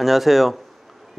안녕하세요.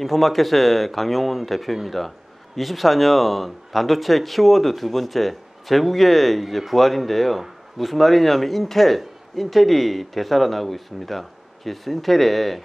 인포마켓의 강용훈 대표입니다. 24년 반도체 키워드 두 번째 제국의 이제 부활인데요. 무슨 말이냐면 인텔, 인텔이 되살아나고 있습니다. 그래서 인텔의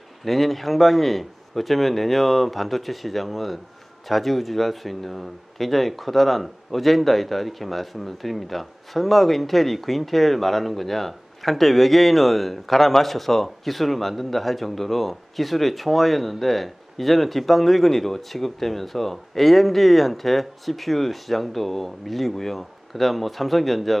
내년 향방이 어쩌면 내년 반도체 시장을 좌지우지할 수 있는 굉장히 커다란 어젠다이다 이렇게 말씀을 드립니다. 설마 그 인텔이 그 인텔 말하는 거냐? 한때 외계인을 갈아 마셔서 기술을 만든다 할 정도로 기술의 총화였는데 이제는 뒷방 늙은이로 취급되면서 AMD한테 CPU 시장도 밀리고요. 그 다음 뭐 삼성전자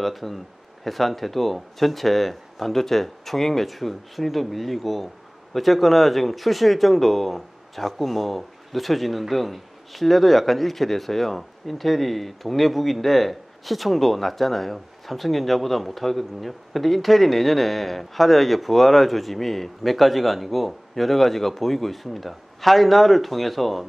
같은 회사한테도 전체 반도체 총액 매출 순위도 밀리고 어쨌거나 지금 출시 일정도 자꾸 뭐 늦춰지는 등 신뢰도 약간 잃게 돼서요. 인텔이 동네북인데 시총도 낮잖아요. 삼성전자보다 못하거든요. 근데 인텔이 내년에 화려하게 부활할 조짐이 몇 가지가 아니고 여러 가지가 보이고 있습니다. High NA를 통해서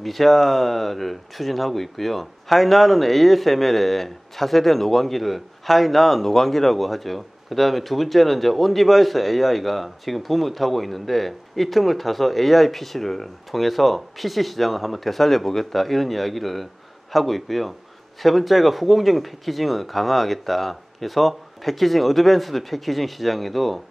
미세화를 추진하고 있고요. High NA는 ASML의 차세대 노광기를 High NA 노광기라고 하죠. 그 다음에 두 번째는 이제 on-device AI가 지금 붐을 타고 있는데 이 틈을 타서 AI PC를 통해서 PC 시장을 한번 되살려 보겠다 이런 이야기를 하고 있고요. 세 번째가 후공정 packaging을 강화하겠다. 그래서 packaging, advanced packaging 시장에도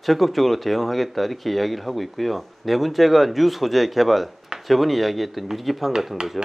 적극적으로 대응하겠다 이렇게 이야기를 하고 있고요. 네 번째가 new 소재 개발, 저번에 이야기했던 유리기판 같은 거죠.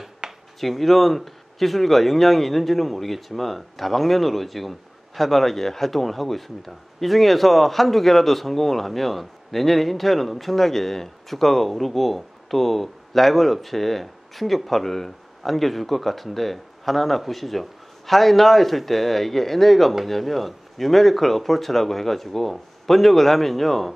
지금 이런 기술과 역량이 있는지는 모르겠지만 다방면으로 지금 활발하게 활동을 하고 있습니다. 이 중에서 한두 개라도 성공을 하면 내년에 인텔은 엄청나게 주가가 오르고 또 라이벌 업체에 충격파를 안겨줄 것 같은데 하나하나 보시죠. 하이나 했을 때 이게 NA가 뭐냐면 뉴메리컬 어프로치라고 해가지고 번역을 하면요.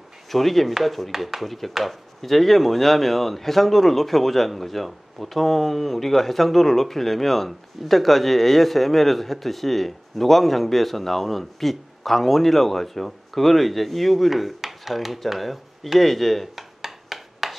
조리개입니다 조리개. 조리개 값. 이제 이게 뭐냐면 해상도를 높여보자는 거죠. 보통 우리가 해상도를 높이려면 이때까지 ASML에서 했듯이 노광 장비에서 나오는 빛 광원이라고 하죠. 그거를 이제 EUV를 사용했잖아요. 이게 이제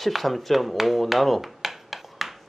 13.5 나노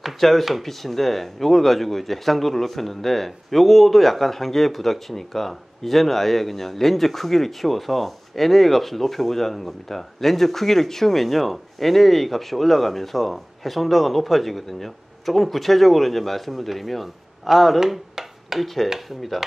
극자외선 빛인데 요걸 가지고 이제 해상도를 높였는데 요거도 약간 한계에 부닥치니까 이제는 아예 그냥 렌즈 크기를 키워서 NA 값을 높여보자는 겁니다. 렌즈 크기를 키우면요 NA 값이 올라가면서 해상도가 높아지거든요. 조금 구체적으로 이제 말씀을 드리면 R은 이렇게 씁니다.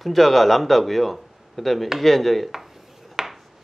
분자가 람다고요. 그 다음에 이게 이제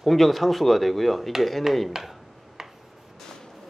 공정 상수가 되고요. 이게 NA입니다.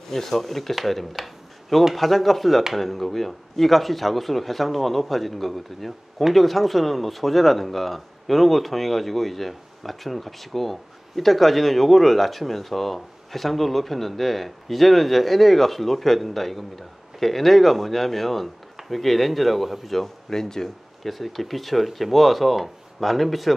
그래서 이렇게 써야 됩니다. 요건 파장값을 나타내는 거고요. 이 값이 작을수록 해상도가 높아지는 거거든요. 공정 상수는 뭐 소재라든가 이런 걸 통해 가지고 이제 맞추는 값이고 이때까지는 요거를 낮추면서 해상도를 높였는데 이제는 이제 NA 값을 높여야 된다 이겁니다. NA가 뭐냐면 이게 렌즈라고 해보죠. 렌즈. 그래서 이렇게 빛을 이렇게 모아서 많은 빛을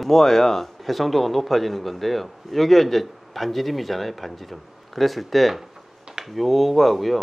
모아야 해상도가 높아지는 건데요. 이게 이제 반지름이잖아요. 반지름. 그랬을 때 요거 하고요.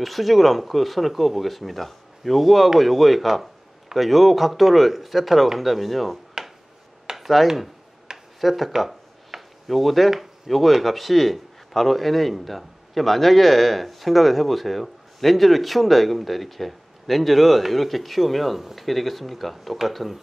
요 수직으로 한번 그 선을 그어 보겠습니다. 요거하고 요거의 값. 그러니까 요 각도를 세타라고 한다면요. 사인 세타 값. 요거 대 요거의 값이 바로 NA입니다. 만약에 생각을 해보세요. 렌즈를 키운다 이겁니다. 이렇게. 렌즈를 이렇게 키우면 어떻게 되겠습니까? 똑같은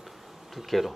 두께로.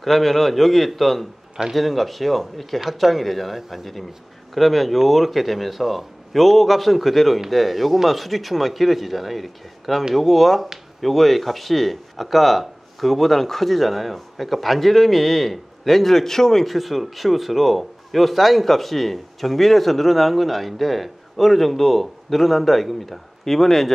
그러면은 여기 있던 반지름 값이요. 이렇게 확장이 되잖아요. 반지름이. 그러면 요렇게 되면서 요 값은 그대로인데 요것만 수직축만 길어지잖아요 이렇게. 그러면 요거와 요거의 값이 아까 그거보다는 커지잖아요. 그러니까 반지름이 렌즈를 키우면 키울수록, 키울수록 요 사인 값이 정비례해서 늘어나는 건 아닌데 어느 정도 늘어난다 이겁니다. 이번에 이제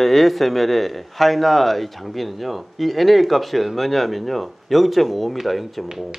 ASML의 하이나 이 장비는요 이 NA 값이 얼마냐면요 0.5입니다 0.5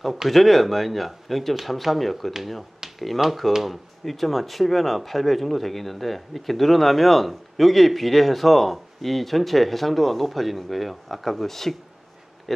그럼 그 전에 얼마였냐? 0.33이었거든요 이만큼 1.7배나 8배 정도 되겠는데 이렇게 늘어나면 여기에 비례해서 이 전체 해상도가 높아지는 거예요. 아까 그 식에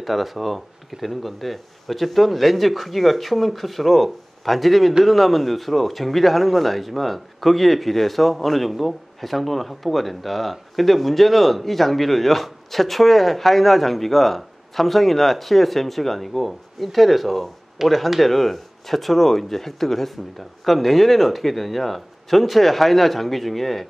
따라서 이렇게 되는 건데 어쨌든 렌즈 크기가 크면 클수록 반지름이 늘어나면 늘수록 정비례 하는 건 아니지만 거기에 비례해서 어느 정도 해상도는 확보가 된다. 근데 문제는 이 장비를요. 최초의 하이나 장비가 삼성이나 TSMC가 아니고 인텔에서 올해 한 대를 최초로 이제 획득을 했습니다. 그럼 내년에는 어떻게 되느냐? 전체 하이나 장비 중에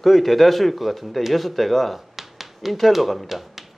거의 대다수일 것 같은데 여섯 대가 인텔로 갑니다.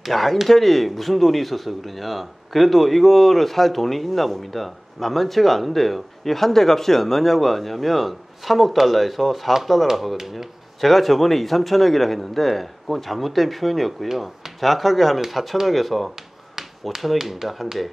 야, 인텔이 무슨 돈이 있어서 그러냐? 그래도 이거를 살 돈이 있나 봅니다. 만만치가 않은데요. 이 한 대 값이 얼마냐고 하냐면 3억 달러에서 4억 달러라고 하거든요. 제가 저번에 2, 3천억이라 했는데 그건 잘못된 표현이었고요. 정확하게 하면 4천억에서 5천억입니다. 한 대.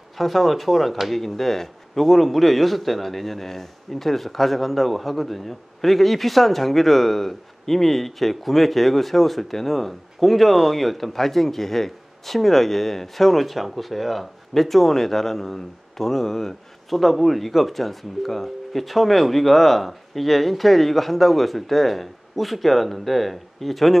상상을 초월한 가격인데 요거를 무려 6대나 내년에 인텔에서 가져간다고 하거든요. 그러니까 이 비싼 장비를 이미 이렇게 구매 계획을 세웠을 때는 공정의 어떤 발전 계획 치밀하게 세워놓지 않고서야 몇 조 원에 달하는 돈을 쏟아부을 리가 없지 않습니까? 처음에 우리가 이게 인텔이 이거 한다고 했을 때 우습게 알았는데 이게 전혀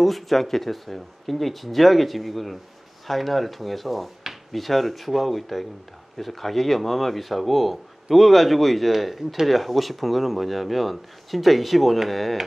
우습지 않게 됐어요. 굉장히 진지하게 지금 이거를 하이나를 통해서 미샤를 추구하고 있다 이겁니다. 그래서 가격이 어마어마 비싸고 이걸 가지고 이제 인텔이 하고 싶은 거는 뭐냐면 진짜 25년에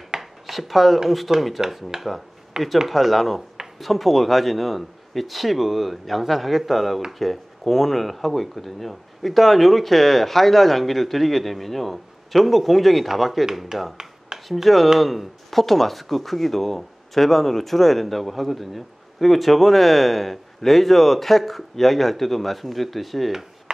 18 옹스트롬 있지 않습니까? 1.8 나노 선폭을 가지는 이 칩을 양산하겠다라고 이렇게 공언을 하고 있거든요. 일단 이렇게 하이나 장비를 들이게 되면요. 전부 공정이 다 바뀌어야 됩니다. 심지어는 photomask 크기도 절반으로 줄여야 된다고 하거든요. 그리고 저번에 레이저텍 이야기할 때도 말씀드렸듯이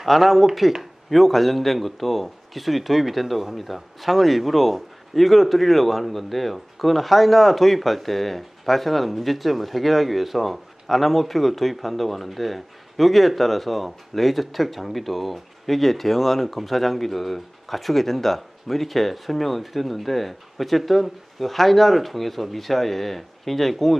anamorphic 요 관련된 것도 기술이 도입이 된다고 합니다. 상을 일부러 일그러 뜨리려고 하는 건데요. 그거는 High NA 도입할 때 발생하는 문제점을 해결하기 위해서 anamorphic을 도입한다고 하는데 여기에 따라서 레이저텍 장비도 여기에 대응하는 검사 장비를 갖추게 된다. 뭐 이렇게 설명을 드렸는데 어쨌든 그 하이나를 통해서 미사에 굉장히 공을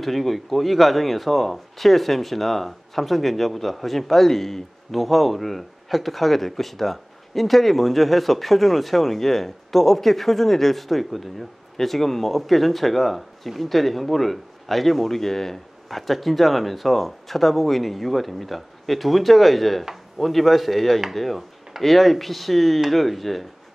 들이고 있고 이 과정에서 TSMC나 삼성전자보다 훨씬 빨리 노하우를 획득하게 될 것이다. 인텔이 먼저 해서 표준을 세우는 게 또 업계 표준이 될 수도 있거든요. 예, 지금 뭐 업계 전체가 지금 인텔의 행보를 알게 모르게 바짝 긴장하면서 쳐다보고 있는 이유가 됩니다. 예, 두 번째가 이제 on-device AI인데요. AI PC를 이제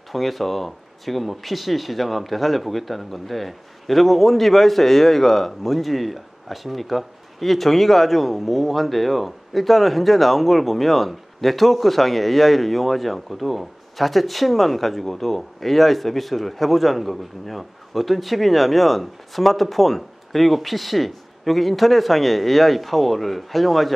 통해서 지금 뭐 PC 시장을 한번 되살려 보겠다는 건데 여러분 on-device AI가 뭔지 아십니까? 이게 정의가 아주 모호한데요. 일단은 현재 나온 걸 보면 네트워크 상의 AI를 이용하지 않고도 자체 칩만 가지고도 AI 서비스를 해보자는 거거든요. 어떤 칩이냐면 스마트폰 그리고 PC 여기 인터넷상의 AI 파워를 활용하지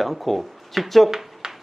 않고 직접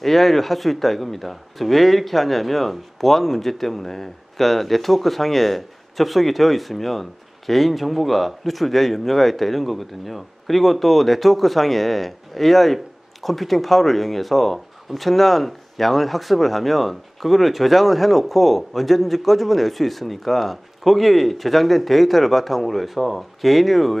AI를 할 수 있다 이겁니다. 그래서 왜 이렇게 하냐면 보안 문제 때문에 그러니까 네트워크 상에 접속이 되어 있으면 개인 정보가 누출될 염려가 있다 이런 거거든요. 그리고 또 네트워크 상에 AI computing 파워를 이용해서 엄청난 양을 학습을 하면 그거를 저장을 해놓고 언제든지 꺼집어낼 수 있으니까 거기에 저장된 데이터를 바탕으로 해서 개인을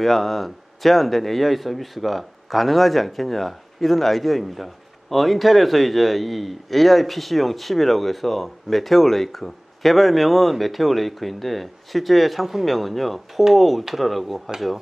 위한 제한된 AI 서비스가 가능하지 않겠냐 이런 아이디어입니다. 어, 인텔에서 이제 이 AI PC용 칩이라고 해서 Meteor Lake 개발명은 Meteor Lake인데 실제 상품명은요 Core Ultra라고 하죠.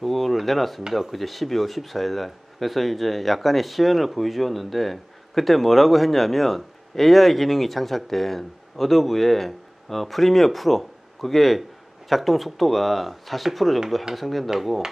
이거를 내놨습니다. 그제 12월 14일 날. 그래서 이제 약간의 시연을 보여주었는데 그때 뭐라고 했냐면 AI 기능이 장착된 Adobe의 어, Premiere Pro 그게 작동 속도가 40% 정도 향상된다고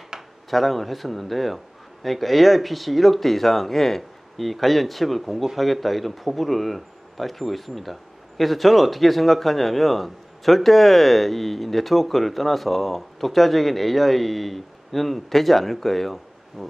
자랑을 했었는데요. 그러니까 AI PC 1억대 이상의 이 관련 칩을 공급하겠다 이런 포부를 밝히고 있습니다. 그래서 저는 어떻게 생각하냐면 절대 이 네트워크를 떠나서 독자적인 AI는 되지 않을 거예요.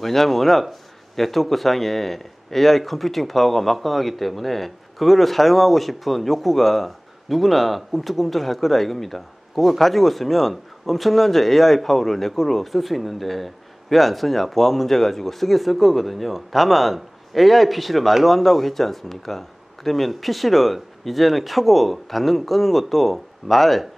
왜냐하면 워낙 네트워크 상에 AI 컴퓨팅 파워가 막강하기 때문에 그거를 사용하고 싶은 욕구가 누구나 꿈틀꿈틀 할 거다 이겁니다. 그걸 가지고 쓰면 엄청난 저 AI 파워를 내 거로 쓸 수 있는데 왜 안 쓰냐? 보안 문제 가지고 쓰긴 쓸 거거든요. 다만 AI PC를 말로 한다고 했지 않습니까? 그러면 PC를 이제는 켜고 닫는 끄는 것도 말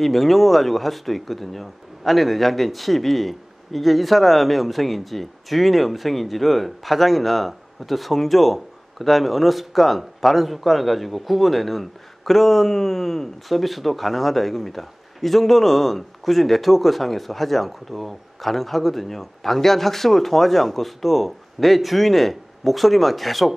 이 명령어 가지고 할 수도 있거든요. 안에 내장된 칩이 이게 이 사람의 음성인지 주인의 음성인지를 파장이나 어떤 성조, 그 다음에 언어 습관, 발음 습관을 가지고 구분해는 그런 서비스도 가능하다 이겁니다. 이 정도는 굳이 네트워크 상에서 하지 않고도 가능하거든요. 방대한 학습을 통하지 않고서도 내 주인의 목소리만 계속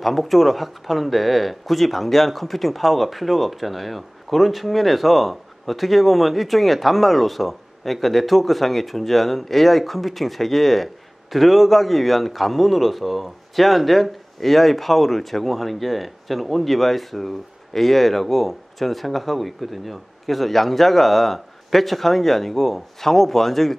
반복적으로 학습하는데 굳이 방대한 computing 파워가 필요가 없잖아요. 그런 측면에서 어떻게 보면 일종의 단말로서 그러니까 네트워크 상에 존재하는 AI computing 세계에 들어가기 위한 관문으로서 제한된 AI 파워를 제공하는 게 저는 on-device AI라고 저는 생각하고 있거든요. 그래서 양자가 배척하는 게 아니고 상호 보완적일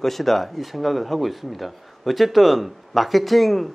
것이다 이 생각을 하고 있습니다. 어쨌든 마케팅의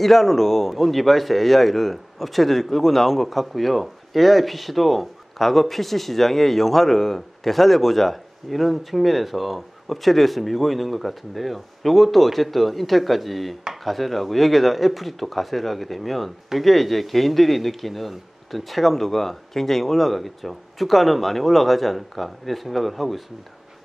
일환으로 on-device AI를 업체들이 끌고 나온 것 같고요. AI PC도 과거 PC 시장의 영화를 되살려보자 이런 측면에서 업체들에서 밀고 있는 것 같은데요. 이것도 어쨌든 인텔까지 가세를 하고 여기에다 애플이 또 가세를 하게 되면 이게 이제 개인들이 느끼는 어떤 체감도가 굉장히 올라가겠죠. 주가는 많이 올라가지 않을까 이런 생각을 하고 있습니다.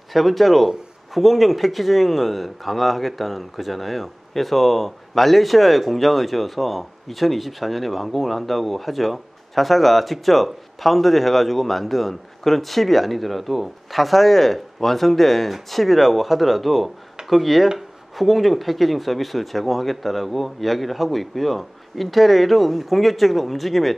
세 번째로 후공정 패키징을 강화하겠다는 거잖아요. 그래서 말레이시아에 공장을 지어서 2024년에 완공을 한다고 하죠. 자사가 직접 파운드리 해가지고 만든 그런 칩이 아니더라도 타사에 완성된 칩이라고 하더라도 거기에 후공정 패키징 서비스를 제공하겠다라고 이야기를 하고 있고요. 인텔의 이런 음- 공격적인 움직임에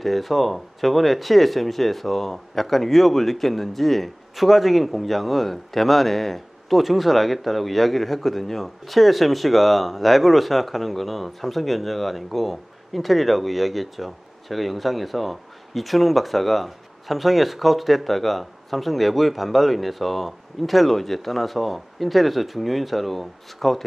대해서 저번에 TSMC에서 약간 위협을 느꼈는지 추가적인 공장을 대만에 또 증설하겠다라고 이야기를 했거든요. TSMC가 라이벌로 생각하는 거는 삼성전자가 아니고 인텔이라고 이야기했죠. 제가 영상에서 이춘흥 박사가 삼성에 스카우트 됐다가 삼성 내부의 반발로 인해서 인텔로 이제 떠나서 인텔에서 중요 인사로 스카우트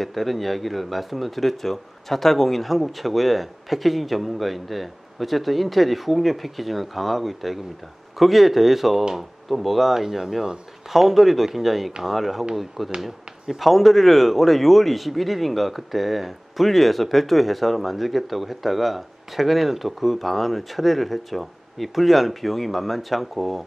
했다 이런 이야기를 말씀을 드렸죠. 자타공인 한국 최고의 패키징 전문가인데 어쨌든 인텔이 후공정 패키징을 강화하고 있다 이겁니다. 거기에 대해서 또 뭐가 있냐면 파운더리도 굉장히 강화를 하고 있거든요. 이 파운더리를 올해 6월 21일인가 그때 분리해서 별도의 회사로 만들겠다고 했다가 최근에는 또 그 방안을 철회를 했죠. 이 분리하는 비용이 만만치 않고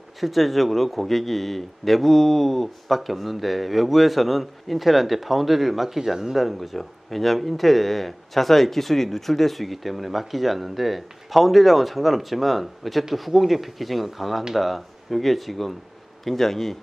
실제적으로 고객이 내부밖에 없는데 외부에서는 인텔한테 파운더리를 맡기지 않는다는 거죠. 왜냐하면 인텔에 자사의 기술이 누출될 수 있기 때문에 맡기지 않는데 파운드리하고는 상관없지만 어쨌든 후공정 패키징을 강화한다. 이게 지금 굉장히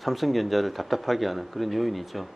삼성전자를 답답하게 하는 그런 요인이죠.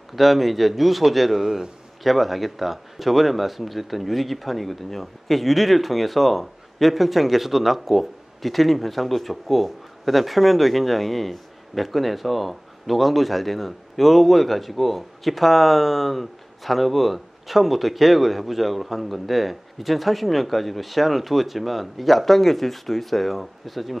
그 다음에 이제 new 소재를 개발하겠다. 저번에 말씀드렸던 유리 기판이거든요. 그래서 유리를 통해서 열팽창 개수도 낮고 detailing 현상도 좋고 그다음 표면도 굉장히 매끈해서 노광도 잘 되는 요걸 가지고 기판 산업은 처음부터 개혁을 해보자고 하는 건데 2030년까지로 시한을 두었지만 이게 앞당겨질 수도 있어요. 그래서 지금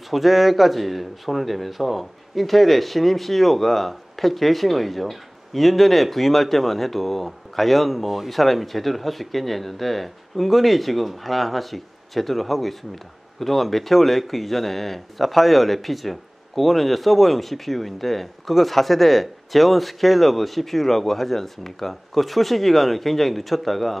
소재까지 손을 대면서 인텔의 신임 CEO가 팻 겔싱어이죠. 2년 전에 부임할 때만 해도 과연 뭐 이 사람이 제대로 할 수 있겠냐 했는데 은근히 지금 하나하나씩 제대로 하고 있습니다. 그동안 Meteor Lake 이전에 Sapphire Rapids 그거는 이제 서버용 CPU인데 그거 4세대 Xeon Scalable CPU라고 하지 않습니까? 그 출시 기간을 굉장히 늦췄다가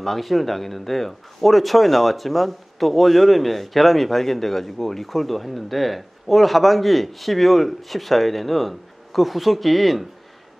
망신을 당했는데요. 올해 초에 나왔지만 또 올 여름에 결함이 발견돼 가지고 리콜도 했는데 올 하반기 12월 14일에는 그 후속기인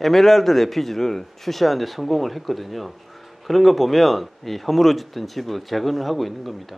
Emerald Rapids를 출시하는데 성공을 했거든요. 그런 거 보면 이 허물어졌던 집을 재건을 하고 있는 겁니다.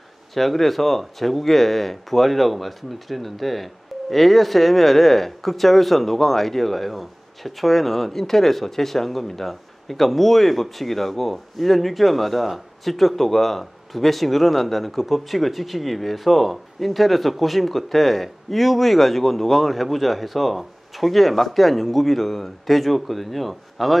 제가 그래서 제국의 부활이라고 말씀을 드렸는데 ASML의 극자외선 노광 아이디어가요. 최초에는 인텔에서 제시한 겁니다. 그러니까 무어의 법칙이라고 1년 6개월마다 집적도가 두 배씩 늘어난다는 그 법칙을 지키기 위해서 인텔에서 고심 끝에 EUV 가지고 노광을 해보자 해서 초기에 막대한 연구비를 대주었거든요. 아마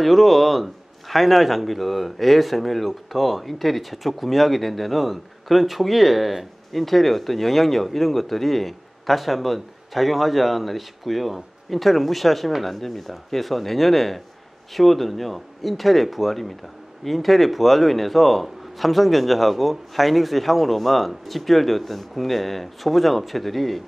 이런 하이날 장비를 ASML로부터 인텔이 최초 구매하게 된 데는 그런 초기에 인텔의 어떤 영향력 이런 것들이 다시 한번 작용하지 않았나 싶고요. 인텔을 무시하시면 안 됩니다. 그래서 내년에 키워드는요, 인텔의 부활입니다. 이 인텔의 부활로 인해서 삼성전자하고 하이닉스 향으로만 집결되었던 국내 소부장 업체들이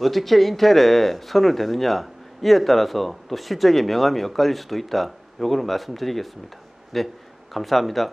어떻게 인텔에 선을 대느냐 이에 따라서 또 실적의 명암이 엇갈릴 수도 있다. 요거를 말씀드리겠습니다. 네, 감사합니다.